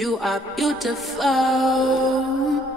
You are beautiful.